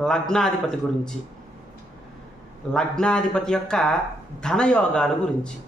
లగ్నాధిపతి గురించి. లగ్నాధిపతి యొక్క ధనయోగాలు గురించి.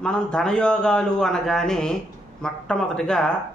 మనం ధనయోగాలు అనగానే మొట్టమొదటిగా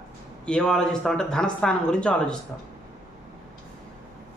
ఏం ఆలోచిస్తామంటే ధనస్థానం గురించి ఆలోచిస్తాం.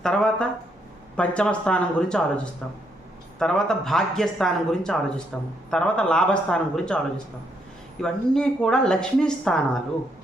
తర్వాత పంచమ స్థానం గురించి ఆలోచిస్తాం. తర్వాత భాగ్యస్థానం గురించి ఆలోచిస్తాము తర్వాత లాభస్థానం గురించి ఆలోచిస్తాం. ఇవన్నీ కూడా లక్ష్మీ స్థానాలు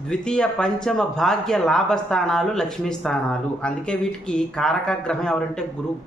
ద్వితీయ పంచమ భాగ్య లాభస్థానాలు లక్ష్మీ స్థానాలు. అందుకే వీటికి కారక గ్రహం ఎవరంటే గురువు.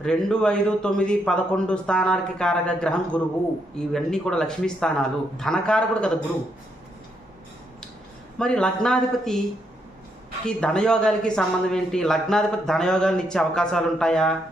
రెండు ఐదు తొమ్మిది పదకొండు స్థానాలకి కారక గ్రహం గురువు. ఇవన్నీ కూడా లక్ష్మీ స్థానాలు. ధనకారకుడు కదా గురువు. మరి లగ్నాధిపతికి ధనయోగాలకి సంబంధం ఏంటి? లగ్నాధిపతి ధనయోగాలను ఇచ్చే అవకాశాలు ఉంటాయా?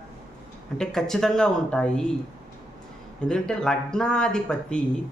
అంటే ఖచ్చితంగా ఉంటాయి. ఎందుకంటే లగ్నాధిపతి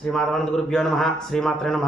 శ్రీ మాధవానంద గురుభ్యో నమ. శ్రీమాత్రే నమ.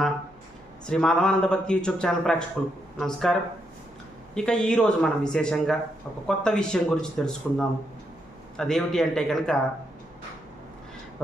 శ్రీ మాధవానంద భక్తి యూట్యూబ్ ఛానల్ ప్రేక్షకులకు నమస్కారం. ఇక ఈరోజు మనం విశేషంగా ఒక కొత్త విషయం గురించి తెలుసుకుందాము అదేమిటి అంటే కనుక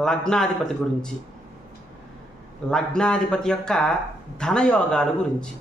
లగ్నాధిపతి గురించి. లగ్నాధిపతి యొక్క ధనయోగాలు గురించి.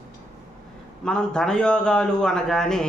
మనం ధనయోగాలు అనగానే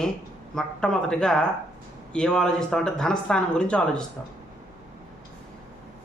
మొట్టమొదటిగా ఏం ఆలోచిస్తామంటే ధనస్థానం గురించి ఆలోచిస్తాం.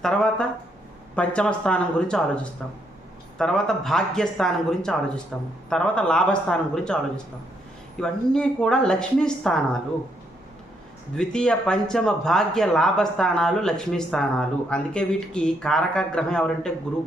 తర్వాత పంచమ స్థానం గురించి ఆలోచిస్తాం. తర్వాత భాగ్యస్థానం గురించి ఆలోచిస్తాం. తర్వాత లాభస్థానం గురించి ఆలోచిస్తాం. ఇవన్నీ కూడా లక్ష్మీ స్థానాలు. ద్వితీయ పంచమ భాగ్య లాభస్థానాలు లక్ష్మీ స్థానాలు. అందుకే వీటికి కారక గ్రహం ఎవరంటే గురువు.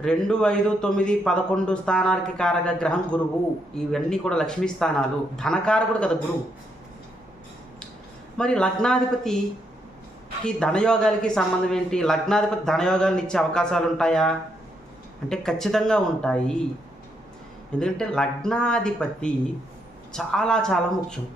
రెండు ఐదు తొమ్మిది పదకొండు స్థానాలకి కారక గ్రహం గురువు. ఇవన్నీ కూడా లక్ష్మీ స్థానాలు. ధనకారకుడు కదా గురువు. మరి లగ్నాధిపతి ఈ ధనయోగాలకి సంబంధం ఏంటి? లగ్నాధిపతి ధనయోగాలను ఇచ్చే అవకాశాలు ఉంటాయా? అంటే ఖచ్చితంగా ఉంటాయి. ఎందుకంటే లగ్నాధిపతి చాలా చాలా ముఖ్యం.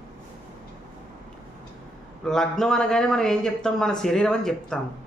లగ్నం అనగానే మనం ఏం చెప్తాం? మన శరీరం అని చెప్తాం.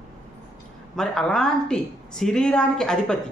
మరి అలాంటి శరీరానికి అధిపతి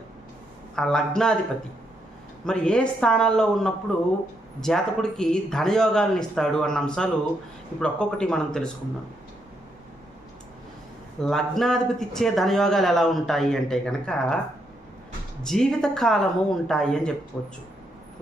ఆ లగ్నాధిపతి మరి ఏ స్థానాల్లో ఉన్నప్పుడు జాతకుడికి ధనయోగాలను ఇస్తాడు అన్న అంశాలు ఇప్పుడు ఒక్కొక్కటి మనం తెలుసుకుందాం. లగ్నాధిపతి ఇచ్చే ధనయోగాలు ఎలా ఉంటాయి అంటే కనుక జీవితకాలము ఉంటాయి అని చెప్పుకోవచ్చు.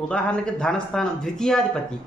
ఉదాహరణకి ధనస్థానం ద్వితీయాధిపతి.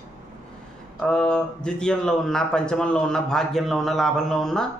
ద్వితీయంలో ఉన్న పంచమంలో ఉన్న భాగ్యంలో ఉన్న లాభంలో ఉన్న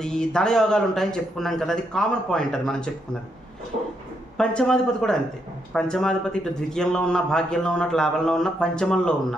ఈ ధనయోగాలు ఉంటాయని చెప్పుకున్నాం కదా అది కామన్ పాయింట్ అది మనం చెప్పుకున్నది. పంచమాధిపతి కూడా అంతే. పంచమాధిపతి ఇటు ద్వితీయంలో ఉన్న భాగ్యంలో ఉన్న లాభంలో ఉన్న పంచమంలో ఉన్న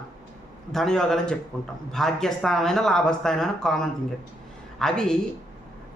ధనయోగాలని చెప్పుకుంటాం. భాగ్యస్థానమైన లాభస్థానమైన కామన్ థింగ్ అవి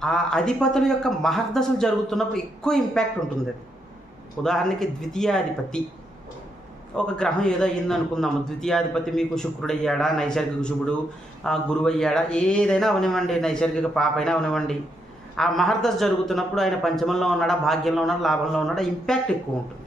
ఆ అధిపతుల యొక్క మహర్దశలు జరుగుతున్నప్పుడు ఎక్కువ ఇంపాక్ట్ ఉంటుంది అది ఉదాహరణకి ద్వితీయాధిపతి. ఒక గ్రహం ఏదో అయ్యింది అనుకుందాము. ద్వితీయాధిపతి మీకు శుక్రుడు అయ్యాడా నైసర్గిక శుభుడు ఆ గురువు అయ్యాడా ఏదైనా అవనివ్వండి. నైసర్గిక పాప అయినా అవనివ్వండి. ఆ మహర్దశ జరుగుతున్నప్పుడు ఆయన పంచమంలో ఉన్నాడా? భాగ్యంలో ఉన్నాడా? లాభంలో ఉన్నాడా? ఇంపాక్ట్ ఎక్కువ ఉంటుంది.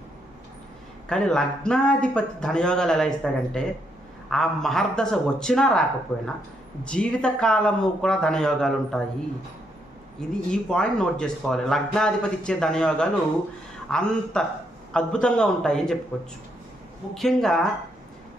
కానీ లగ్నాధిపతి ధనయోగాలు ఎలా ఇస్తాడంటే ఆ మహర్దశ వచ్చినా రాకపోయినా జీవితకాలము కూడా ధనయోగాలు ఉంటాయి. ఇది ఈ పాయింట్ నోట్ చేసుకోవాలి. లగ్నాధిపతి ఇచ్చే ధనయోగాలు అంత అద్భుతంగా ఉంటాయి అని చెప్పుకోవచ్చు. ముఖ్యంగా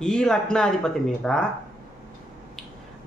ఈ లగ్నాధిపతి మీద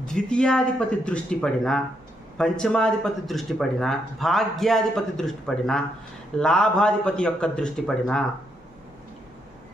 ద్వితీయాధిపతి దృష్టి పడిన పంచమాధిపతి దృష్టి పడిన భాగ్యాధిపతి దృష్టి పడిన లాభాధిపతి యొక్క దృష్టి పడిన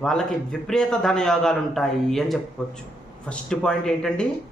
వాళ్ళకి విపరీత ధనయోగాలు ఉంటాయి అని చెప్పుకోవచ్చు. ఫస్ట్ పాయింట్ ఏంటండి?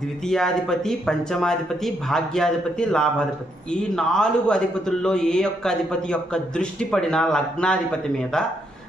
ద్వితీయాధిపతి పంచమాధిపతి భాగ్యాధిపతి లాభాధిపతి. ఈ నాలుగు అధిపతుల్లో ఏ యొక్క అధిపతి యొక్క దృష్టి పడిన లగ్నాధిపతి మీద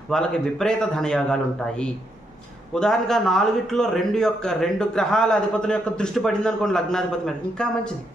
వాళ్ళకి విపరీత ధనయోగాలు ఉంటాయి ఉదాహరణగా నాలుగిట్లో రెండు యొక్క రెండు గ్రహాల అధిపతుల యొక్క దృష్టి పడింది అనుకోండి లగ్నాధిపతి మీద. ఇంకా మంచిది.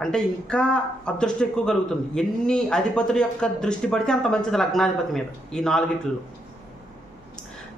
అంటే ఇంకా అదృష్టం ఎక్కువ కలుగుతుంది. ఎన్ని అధిపతుల యొక్క దృష్టి పడితే అంత మంచిది లగ్నాధిపతి మీద ఈ నాలుగిట్లో.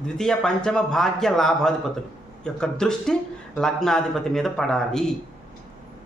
ద్వితీయ పంచమ భాగ్య లాభాధిపతులు. యొక్క దృష్టి లగ్నాధిపతి మీద పడాలి.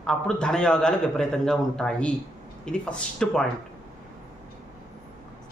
అప్పుడు ధనయోగాలు విపరీతంగా ఉంటాయి. ఇది ఫస్ట్ పాయింట్.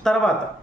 తర్వాత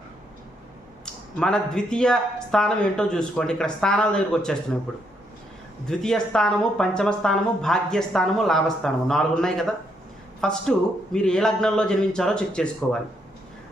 మన ద్వితీయ స్థానం ఏంటో చూసుకోండి. ఇక్కడ స్థానాల దగ్గరకు వచ్చేస్తున్నాం ఇప్పుడు. ద్వితీయ స్థానము పంచమ స్థానము భాగ్యస్థానము లాభస్థానము నాలుగు ఉన్నాయి కదా. ఫస్ట్ మీరు ఏ లగ్నంలో జన్మించారో చెక్ చేసుకోవాలి.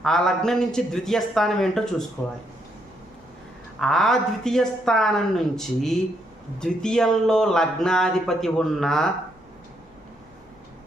ఆ లగ్నం నుంచి ద్వితీయ స్థానం ఏంటో చూసుకోవాలి. ఆ ద్వితీయ స్థానం నుంచి ద్వితీయంలో లగ్నాధిపతి ఉన్న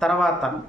తర్వాత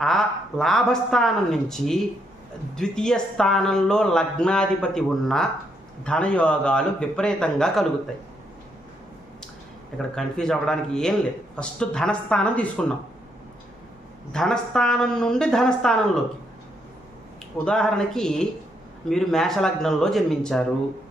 ఆ లాభస్థానం నుంచి ద్వితీయ స్థానంలో లగ్నాధిపతి ఉన్న ధనయోగాలు విపరీతంగా కలుగుతాయి. ఇక్కడ కన్ఫ్యూజ్ అవ్వడానికి ఏం లేదు. ఫస్ట్ ధనస్థానం తీసుకున్నాం ధనస్థానం నుండి ధనస్థానంలోకి. ఉదాహరణకి మీరు మేషలగ్నంలో జన్మించారు.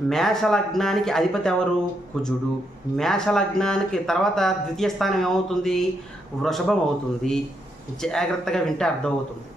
మేషలగ్నానికి అధిపతి ఎవరు? కుజుడు. మేషలగ్నానికి తర్వాత ద్వితీయ స్థానం ఏమవుతుంది? వృషభం అవుతుంది జాగ్రత్తగా వింటే అర్థమవుతుంది.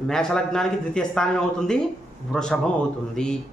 మేషలగ్నానికి ద్వితీయ స్థానం ఏమవుతుంది? వృషభం అవుతుంది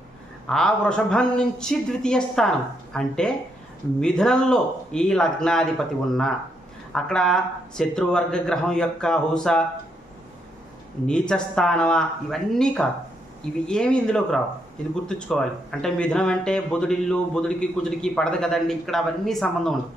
ఆ వృషభం నుంచి ద్వితీయ స్థానం అంటే మిథునంలో ఈ లగ్నాధిపతి ఉన్న. అక్కడ శత్రువర్గ గ్రహం యొక్క హౌస నీచ స్థానమా ఇవన్నీ కాదు. ఇవి ఏమి ఇందులోకి రావు. ఇది గుర్తుంచుకోవాలి. అంటే మిథునం అంటే బుధుడిల్లు బుధుడికి కుజుడికి పడదు కదండి. ఇక్కడ అవన్నీ సంబంధం ఉండదు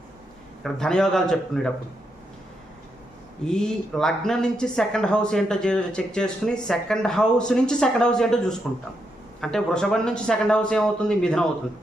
ఇక్కడ ధనయోగాలు చెప్పుకునేటప్పుడు. ఈ లగ్నం నుంచి సెకండ్ హౌస్ ఏంటో చే- చెక్ చేసుకుని సెకండ్ హౌస్ నుంచి సెకండ్ హౌస్ ఏంటో చూసుకుంటాం. అంటే వృషభం నుంచి సెకండ్ హౌస్ ఏమవుతుంది? మిథునం అవుతుంది.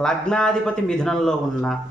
లగ్నాధిపతి మిథునంలో ఉన్న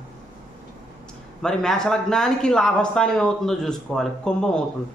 మరి మేషలగ్నానికి లాభస్థానం ఏమవుతుందో చూసుకోవాలి. కుంభం అవుతుంది.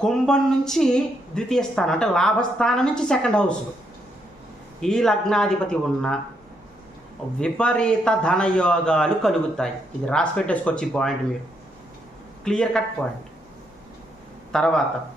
కుంభం నుంచి ద్వితీయ స్థానం అంటే లాభస్థానం నుంచి సెకండ్ హౌస్. ఈ లగ్నాధిపతి ఉన్న విపరీత ధనయోగాలు కలుగుతాయి. ఇది రాసి పాయింట్ మీరు. క్లియర్ కట్ పాయింట్ తర్వాత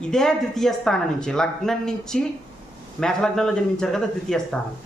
ఇదే ద్వితీయ స్థానం నుంచి లగ్నం నుంచి మేషలగ్నంలో జన్మించారు కదా ద్వితీయ స్థానం.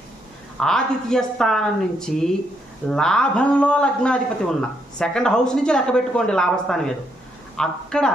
ఆ ద్వితీయ స్థానం నుంచి లాభంలో లగ్నాధిపతి ఉన్న సెకండ్ హౌస్ నుంచి లెక్క పెట్టుకోండి లాభస్థానం ఏదో. అక్కడ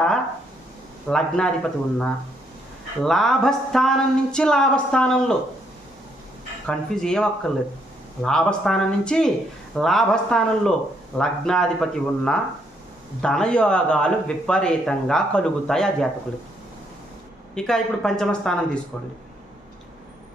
లగ్నాధిపతి ఉన్న లాభస్థానం నుంచి లాభస్థానంలో కన్ఫ్యూజ్ ఏం అక్కర్లేదు లాభస్థానం నుంచి లాభస్థానంలో లగ్నాధిపతి ఉన్న ధనయోగాలు విపరీతంగా కలుగుతాయి ఆ జాతకులకి. ఇక ఇప్పుడు పంచమ స్థానం తీసుకోండి.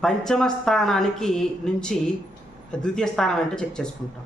పంచమ స్థానానికి నుంచి ద్వితీయ స్థానం ఏంటో చెక్ చేసుకుంటాం.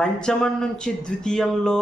పంచమం నుంచి ద్వితీయంలో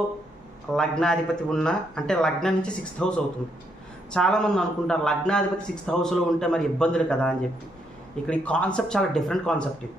లగ్నాధిపతి ఉన్న అంటే లగ్నం నుంచి సిక్స్త్ హౌస్ అవుతుంది. చాలామంది అనుకుంటారు లగ్నాధిపతి సిక్స్త్ హౌస్లో ఉంటే మరి ఇబ్బందులు కదా అని చెప్పి. ఇక్కడ ఈ కాన్సెప్ట్ చాలా డిఫరెంట్ కాన్సెప్ట్ ఇది.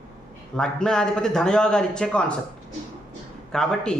లగ్నాధిపతి ధనయోగాలు ఇచ్చే కాన్సెప్ట్ కాబట్టి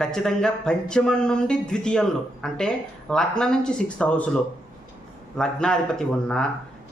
ఖచ్చితంగా పంచమం నుండి ద్వితీయంలో అంటే లగ్నం నుంచి సిక్స్త్ హౌస్లో లగ్నాధిపతి ఉన్న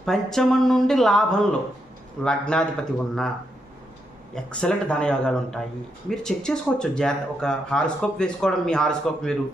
పంచమం నుండి లాభంలో లగ్నాధిపతి ఉన్న ఎక్సలెంట్ ధనయోగాలు ఉంటాయి. మీరు చెక్ చేసుకోవచ్చు. జాత ఒక హారోస్కోప్ వేసుకోవడం మీ హారోస్కోప్ మీరు.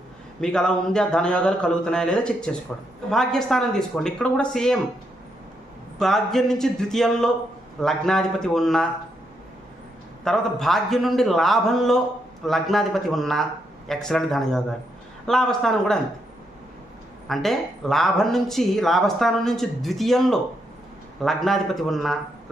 మీకు అలా ఉంది ఆ ధనయోగాలు కలుగుతున్నాయా లేదా చెక్ చేసుకోవడం. భాగ్యస్థానం తీసుకోండి. ఇక్కడ కూడా సేమ్ భాగ్యం నుంచి ద్వితీయంలో లగ్నాధిపతి ఉన్న తర్వాత భాగ్యం నుండి లాభంలో లగ్నాధిపతి ఉన్న ఎక్సలెంట్ ధనయోగాలు లాభస్థానం కూడా అంతే. అంటే లాభం నుంచి లాభస్థానం నుంచి ద్వితీయంలో లగ్నాధిపతి ఉన్న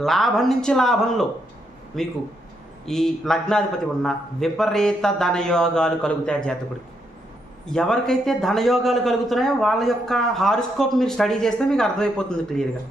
లాభం నుంచి లాభంలో మీకు ఈ లగ్నాధిపతి ఉన్న విపరీత ధనయోగాలు కలుగుతాయి జాతకుడికి. ఎవరికైతే ధనయోగాలు కలుగుతున్నాయో వాళ్ళ యొక్క హారోస్కోప్ మీరు స్టడీ చేస్తే మీకు అర్థమైపోతుంది క్లియర్గా.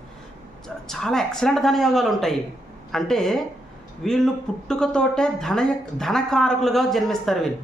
చాలా ఎక్సలెంట్ ధనయోగాలు ఉంటాయి అంటే వీళ్ళు పుట్టుకతోటే ధన ధనకారకులుగా జన్మిస్తారు వీళ్ళు.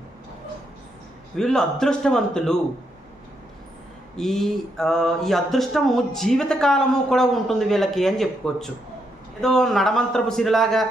వీళ్ళు అదృష్టవంతులు. ఈ ఈ అదృష్టము జీవితకాలము కూడా ఉంటుంది వీళ్ళకి అని చెప్పుకోవచ్చు. ఏదో నడమంత్రపు సిరిలాగా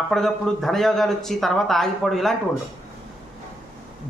అప్పటికప్పుడు ధనయోగాలు వచ్చి తర్వాత ఆగిపోవడం ఇలాంటివి ఉండవు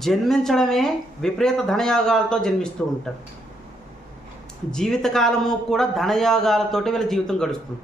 జన్మించడమే విపరీత ధనయోగాలతో జన్మిస్తూ ఉంటారు. జీవితకాలము కూడా ధనయోగాలతోటి వీళ్ళ జీవితం గడుస్తుంది.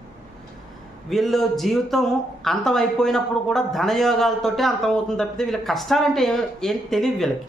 వీళ్ళు జీవితం అంతం అయిపోయినప్పుడు కూడా ధనయోగాలతోటే అంతమవుతుంది తప్పితే వీళ్ళ కష్టాలంటే ఏం ఏం తెలియదు వీళ్ళకి.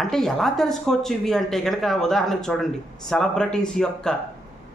అంటే ఎలా తెలుసుకోవచ్చు ఇవి అంటే కనుక ఉదాహరణకు చూడండి సెలబ్రిటీస్ యొక్క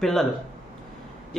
పిల్లలు.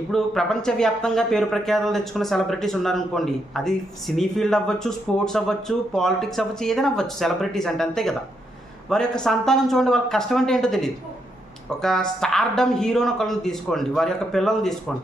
ఇప్పుడు ప్రపంచవ్యాప్తంగా పేరు ప్రఖ్యాతలు తెచ్చుకున్న సెలబ్రిటీస్ ఉన్నారనుకోండి అది సినీ ఫీల్డ్ అవ్వచ్చు స్పోర్ట్స్ అవ్వచ్చు పాలిటిక్స్ అవ్వచ్చు ఏదైనా అవ్వచ్చు సెలబ్రిటీస్ అంటే అంతే కదా. వారి యొక్క సంతానం చూడండి వాళ్ళకి కష్టం అంటే ఏంటో తెలియదు. ఒక స్టార్డమ్ హీరోని ఒకళ్ళని తీసుకోండి వారి యొక్క పిల్లల్ని తీసుకోండి.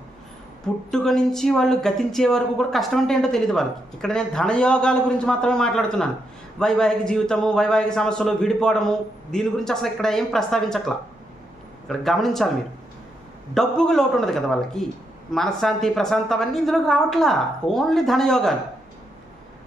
పుట్టుక నుంచి వాళ్ళు గతించే వరకు కూడా కష్టం అంటే ఏంటో తెలియదు వాళ్ళకి. ఇక్కడ నేను ధనయోగాల గురించి మాత్రమే మాట్లాడుతున్నాను. వైవాహిక జీవితము వైవాహిక సమస్యలు విడిపోవడము దీని గురించి అసలు ఇక్కడ ఏం ప్రస్తావించట్లా? ఇక్కడ గమనించాలి మీరు. డబ్బుకు లోటు ఉండదు కదా వాళ్ళకి. మనశ్శాంతి ప్రశాంతం అవన్నీ ఇందులోకి రావట్లా. ఓన్లీ ధనయోగాలు.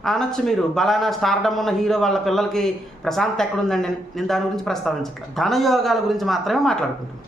అనొచ్చు మీరు. బలానా స్టార్డమ్ ఉన్న హీరో వాళ్ళ పిల్లలకి ప్రశాంత్ ఎక్కడుందండి? నేను దాని గురించి ప్రస్తావించట్లా. ధనయోగాల గురించి మాత్రమే మాట్లాడుకుంటాను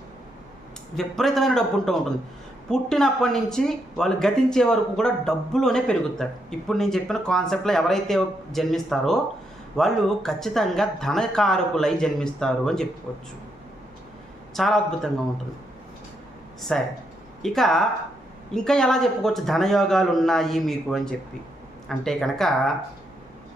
విపరీతమైన డబ్బు ఉంటూ ఉంటుంది. పుట్టినప్పటి నుంచి వాళ్ళు గతించే వరకు కూడా డబ్బులోనే పెరుగుతారు. ఇప్పుడు నేను చెప్పిన కాన్సెప్ట్లో ఎవరైతే జన్మిస్తారో వాళ్ళు ఖచ్చితంగా ధనకారకులై జన్మిస్తారు అని చెప్పుకోవచ్చు. చాలా అద్భుతంగా ఉంటుంది. సరే. ఇక ఇంకా ఎలా చెప్పుకోవచ్చు? ధనయోగాలు ఉన్నాయి మీకు అని చెప్పి. అంటే కనుక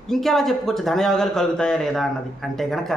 ఇంకెలా చెప్పుకోవచ్చు? ధనయోగాలు కలుగుతాయా లేదా అన్నది. అంటే కనుక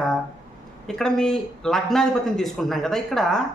ఇక్కడ మీ లగ్నాధిపతిని తీసుకుంటున్నాం కదా ఇక్కడ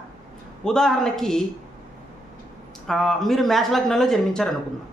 ఉదాహరణకి మీరు మేషలగ్నంలో జన్మించారు జన్మించారనుకుందాం.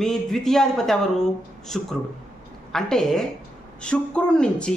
మీ ద్వితీయాధిపతి ఎవరు? శుక్రుడు. అంటే శుక్రుడి నుంచి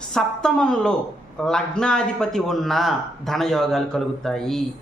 సప్తమంలో లగ్నాధిపతి ఉన్న ధనయోగాలు కలుగుతాయి.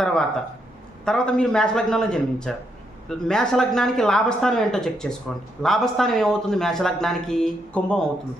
తర్వాత తర్వాత మీరు మేషలగ్నంలో జన్మించారు. మేష లగ్నానికి లాభస్థానం ఏంటో చెక్ చేసుకోండి. లాభస్థానం ఏమవుతుంది? మేష లగ్నానికి కుంభం అవుతుంది.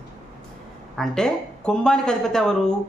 అంటే కుంభానికి అధిపతి ఎవరు?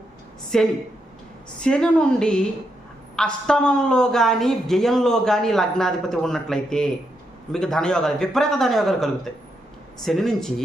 శని. శని నుండి అష్టమంలో కానీ వ్యయంలో కానీ లగ్నాధిపతి ఉన్నట్లయితే మీకు ధనయోగాలు విపరీత ధనయోగాలు కలుగుతాయి. శని నుంచి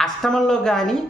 అష్టమంలో కానీ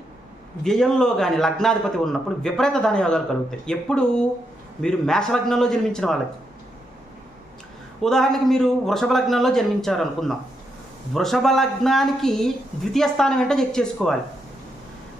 వ్యయంలో కానీ లగ్నాధిపతి ఉన్నప్పుడు విపరీత ధనయోగాలు కలుగుతాయి. ఎప్పుడు? మీరు మేష లగ్నంలో జన్మించిన వాళ్ళకి. ఉదాహరణకి మీరు వృషభ లగ్నంలో జన్మించారు అనుకుందాం వృషభ లగ్నానికి ద్వితీయ స్థానం ఏంటో చెక్ చేసుకోవాలి.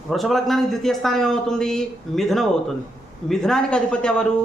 వృషభ లగ్నానికి ద్వితీయ స్థానం ఏమవుతుంది? మిథునం అవుతుంది. మిథునానికి అధిపతి ఎవరు?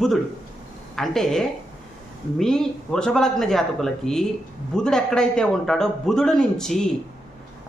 బుధుడు. అంటే మీ వృషభ లగ్న జాతకులకి బుధుడు ఎక్కడైతే ఉంటాడో బుధుడు నుంచి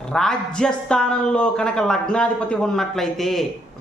రాజ్యస్థానంలో కనుక లగ్నాధిపతి ఉన్నట్లయితే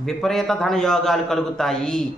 విపరీత ధనయోగాలు కలుగుతాయి.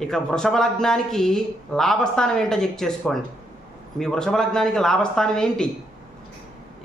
ఇక వృషభ లగ్నానికి లాభస్థానం ఏంటో చెక్ చేసుకోండి. మీ వృషభ లగ్నానికి లాభస్థానం ఏంటి?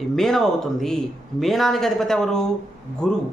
మీనం అవుతుంది. మీనానికి అధిపతి ఎవరు? గురువు.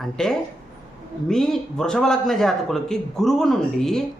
అంటే మీ వృషభ లగ్న జాతకులకి గురువు నుండి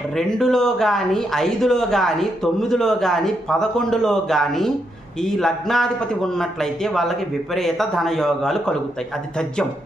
రెండులో కానీ ఐదులో కానీ తొమ్మిదిలో కానీ పదకొండులో కానీ ఈ లగ్నాధిపతి ఉన్నట్లయితే వాళ్ళకి విపరీత ధనయోగాలు కలుగుతాయి. అది తథ్యం.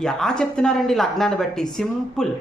ఎలా చెప్తున్నారండి లగ్నాన్ని బట్టి. సింపుల్.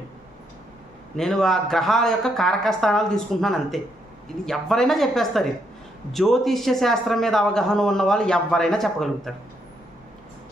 నేను ఆ గ్రహాల యొక్క కారక స్థానాలు తీసుకుంటున్నాను అంతే. ఇది ఎవరైనా చెప్పేస్తారు. ఇది జ్యోతిష్య శాస్త్రం మీద అవగాహన ఉన్న వాళ్ళు ఎవరైనా చెప్పగలుగుతారు.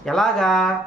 ఎలాగా?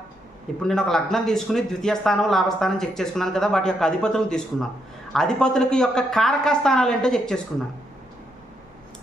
ఇప్పుడు నేను ఒక లగ్నం తీసుకుని ద్వితీయ స్థానం లాభస్థానం చెక్ చేసుకున్నాను కదా వాటి యొక్క అధిపతులను తీసుకున్నాను. అధిపతులకి యొక్క కారక స్థానాలు ఏంటో చెక్ చేసుకున్నాను.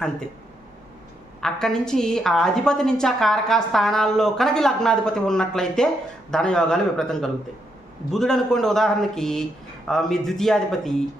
అంతే. అక్కడి నుంచి ఆ అధిపతి నుంచి ఆ కారక స్థానాల్లో కనుక లగ్నాధిపతి ఉన్నట్లయితే ధనయోగాలు విపరీతం కలుగుతాయి. బుధుడు అనుకోండి ఉదాహరణకి మీ ద్వితీయాధిపతి.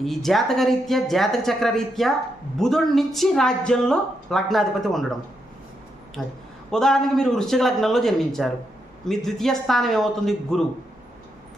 ఈ జాతక రీత్యా జాతక చక్ర రీత్యా బుధుడి నుంచి రాజ్యంలో లగ్నాధిపతి ఉండడం. అది. ఉదాహరణకి మీరు వృశ్చిక లగ్నంలో జన్మించారు. మీ ద్వితీయ స్థానం ఏమవుతుంది? గురువు.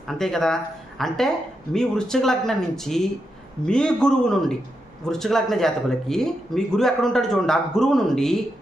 అంతే కదా? అంటే మీ వృశ్చిక లగ్నం నుంచి మీ గురువు నుండి వృశ్చిక లగ్న జాతకులకి మీ గురువు ఎక్కడ ఉంటాడు చూడండి. ఆ గురువు నుండి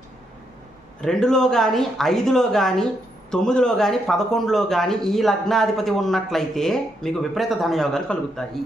రెండులో కానీ ఐదులో కానీ తొమ్మిదిలో కానీ పదకొండులో కానీ ఈ లగ్నాధిపతి ఉన్నట్లయితే మీకు విపరీత ధనయోగాలు కలుగుతాయి.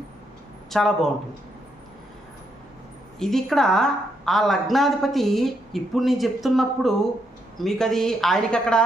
చాలా బాగుంటుంది. ఇది ఇక్కడ ఆ లగ్నాధిపతి ఇప్పుడు నేను చెప్తున్నప్పుడు మీకు అది ఆయనకి అక్కడ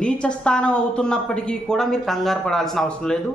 నీచ స్థానం అవుతున్నప్పటికీ కూడా మీరు కంగారు పడాల్సిన అవసరం లేదు.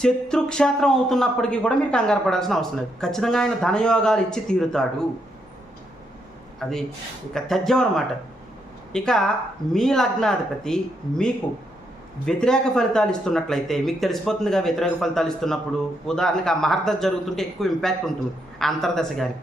శత్రుక్షేత్రం అవుతున్నప్పటికీ కూడా మీరు కంగారు పడాల్సిన అవసరం లేదు. ఖచ్చితంగా ఆయన ధనయోగాలు ఇచ్చి తీరుతాడు. అది ఇక తథ్యం అనమాట ఇక మీ లగ్నాధిపతి మీకు వ్యతిరేక ఫలితాలు ఇస్తున్నట్లయితే మీకు తెలిసిపోతుందిగా వ్యతిరేక ఫలితాలు ఇస్తున్నప్పుడు ఉదాహరణకు ఆ మహర్దశ జరుగుతుంటే ఎక్కువ ఇంపాక్ట్ ఉంటుంది అంతర్దశ కానీ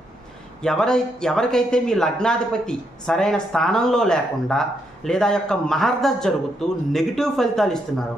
ఎవరై ఎవరికైతే మీ లగ్నాధిపతి సరైన స్థానంలో లేకుండా లేదా యొక్క మహర్దశ జరుగుతూ నెగిటివ్ ఫలితాలు ఇస్తున్నారో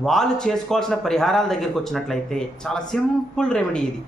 వాళ్ళు చేసుకోవాల్సిన పరిహారాల దగ్గరికి వచ్చినట్లయితే చాలా సింపుల్ రెమెడీ ఇది.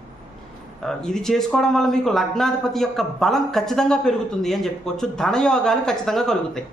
ఇది చేసుకోవడం వల్ల మీకు లగ్నాధిపతి యొక్క బలం ఖచ్చితంగా పెరుగుతుంది అని చెప్పుకోవచ్చు. ధనయోగాలు ఖచ్చితంగా కలుగుతాయి.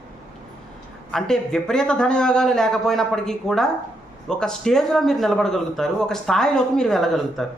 అంటే విపరీత ధనయోగాలు లేకపోయినప్పటికీ కూడా ఒక స్టేజ్లో మీరు నిలబడగలుగుతారు. ఒక స్థాయిలోకి మీరు వెళ్ళగలుగుతారు.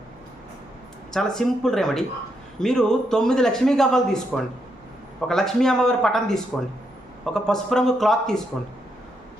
చాలా సింపుల్ రెమెడీ. మీరు తొమ్మిది లక్ష్మీ గవ్వలు తీసుకోండి. ఒక లక్ష్మీ అమ్మవారి పటం తీసుకోండి. ఒక పసుపు రంగు క్లాత్ తీసుకోండి.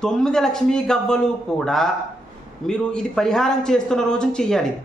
తొమ్మిది లక్ష్మీ గవ్వలు కూడా మీరు ఇది పరిహారం చేస్తున్న రోజున చెయ్యాలి. ఇది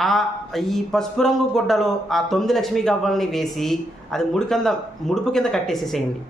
ఆ ఈ పసుపు రంగు గుడ్డలో ఆ తొమ్మిది లక్ష్మీ గవ్వల్ని వేసి అది ముడి కింద ముడుపు కింద కట్టేసేసేయండి.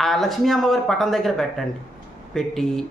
ఆ లక్ష్మీ అమ్మవారి పటం దగ్గర పెట్టండి. పెట్టి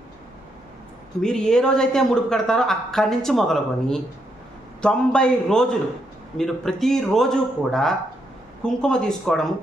మీరు ఏ రోజైతే ముడుపు కడతారో అక్కడి నుంచి మొదలుకొని తొంభై రోజులు మీరు ప్రతిరోజు కూడా కుంకుమ తీసుకోవడము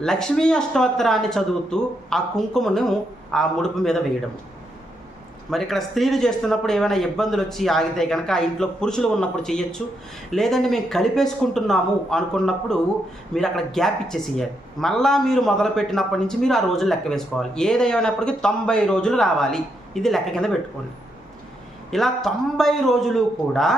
లక్ష్మీ అష్టోత్తరాన్ని చదువుతూ ఆ కుంకుమను ఆ ముడుపు మీద వేయడం మరి ఇక్కడ స్త్రీలు చేస్తున్నప్పుడు ఏమైనా ఇబ్బందులు వచ్చి ఆగితే కనుక ఆ ఇంట్లో పురుషులు ఉన్నప్పుడు చేయొచ్చు. లేదంటే మేము కలిపేసుకుంటున్నాము అనుకున్నప్పుడు మీరు అక్కడ గ్యాప్ ఇచ్చేసేయాలి. మళ్ళా మీరు మొదలుపెట్టినప్పటి నుంచి మీరు ఆ రోజులు లెక్క వేసుకోవాలి. ఏదేమైనప్పటికీ తొంభై రోజులు రావాలి. ఇది లెక్క కింద పెట్టుకోండి. ఇలా తొంభై రోజులు కూడా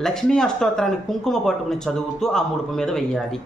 లక్ష్మీ అష్టోత్తరాన్ని కుంకుమ పట్టుకుని చదువుతూ ఆ ముడుపు మీద వెయ్యాలి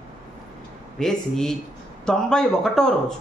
వేసి తొంభై ఒకటో రోజు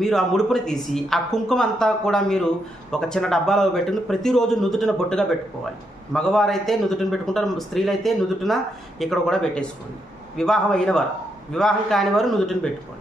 మీరు ఆ ముడుపుని తీసి ఆ కుంకుమ అంతా కూడా మీరు ఒక చిన్న డబ్బాలో పెట్టుకుని ప్రతిరోజు నుదుటిన బొట్టుగా పెట్టుకోవాలి. మగవారైతే నుదుటిన పెట్టుకుంటారు స్త్రీలైతే నుదుటిన ఇక్కడ కూడా పెట్టేసుకోండి. వివాహం అయిన వారు వివాహం కాని వారు నుదుటిని పెట్టుకోండి.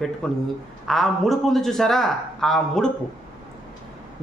పెట్టుకుని ఆ ముడుపు ఉంది చూసారా? ఆ ముడుపు.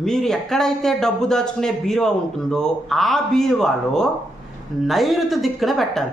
మీరు ఎక్కడైతే డబ్బు దాచుకునే బీరువా ఉంటుందో ఆ బీరువాలో నైరుతి దిక్కున పెట్టాలి.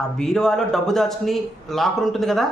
ఆ బీరువాలో డబ్బు దాచుకుని లాకర్ ఉంటుంది కదా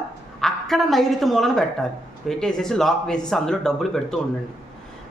అక్కడ నైరుతి మూలన పెట్టాలి. పెట్టేసేసి లాక్ వేసేసి అందులో డబ్బులు పెడుతూ ఉండండి.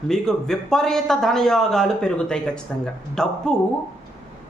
మీకు విపరీత ధనయోగాలు పెరుగుతాయి ఖచ్చితంగా. డబ్బు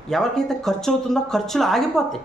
ఎవరికైతే ఖర్చు అవుతుందో ఖర్చులు ఆగిపోతాయి.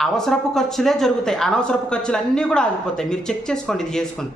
అవసరపు ఖర్చులే జరుగుతాయి. అనవసరపు ఖర్చులు అన్నీ కూడా ఆగిపోతాయి. మీరు చెక్ చేసుకోండి ఇది చేసుకుని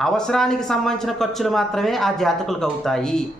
అవసరానికి సంబంధించిన ఖర్చులు మాత్రమే ఆ జాతకులకు అవుతాయి.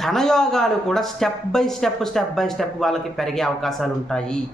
ధనయోగాలు కూడా step by step step by step వాళ్ళకి పెరిగే అవకాశాలు ఉంటాయి.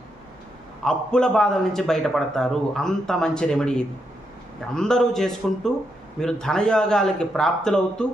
అప్పుల బాధల నుంచి బయటపడతారు. అంత మంచి రెమెడీ ఇది. అందరూ చేసుకుంటూ మీరు ధనయోగాలకి ప్రాప్తులవుతూ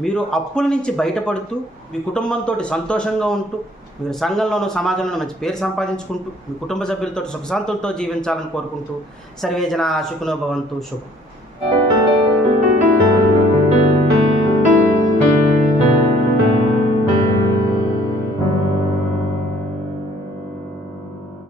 మీరు అప్పుల నుంచి బయటపడుతూ మీ కుటుంబంతో సంతోషంగా ఉంటూ మీరు సంఘంలోనూ సమాజంలోనూ మంచి పేరు సంపాదించుకుంటూ మీ కుటుంబ సభ్యులతో సుఖశాంతులతో జీవించాలని కోరుకుంటూ సర్వేజన సుఖనో భవంతు శుభం.